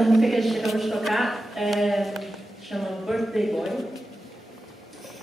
A música que a gente acabou de tocar é, chama Birthday Boy.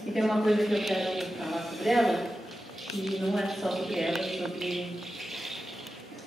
E tem uma coisa que eu quero falar sobre ela, que não é só sobre ela, é sobre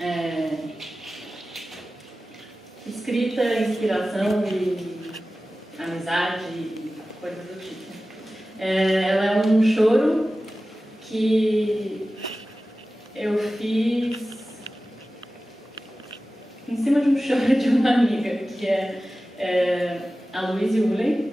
é, escrita, inspiração e amizade e coisas do tipo. É, ela é um choro que eu fiz cima de um choro de uma amiga, que é, é a Louise Ullen.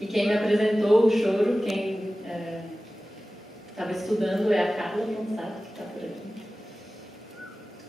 E quem me apresentou o choro, quem estava é, estudando, é a Carla Gonçalves, que está por aqui.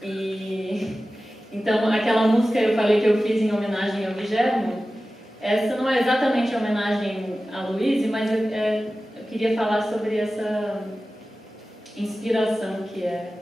E, então, aquela música eu falei que eu fiz em homenagem ao Guilherme, essa não é exatamente homenagem a Louise, mas é, eu queria falar sobre essa inspiração que é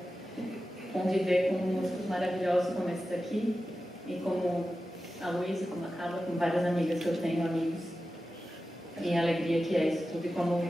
conviver com músicos maravilhosos como esse daqui e como a Luísa, como a Carla, com várias amigas que eu tenho, amigos. E a alegria que é isso tudo e como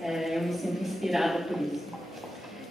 é, eu me sinto inspirada por isso.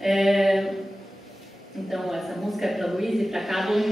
É, então, essa música é para Luísa e para Carla. e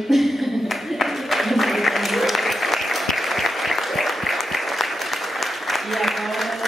agora,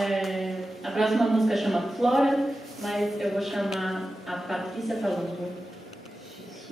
é, a próxima música chama Flora mas eu vou chamar a Patrícia falando.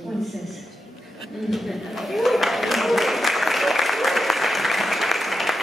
Com licença.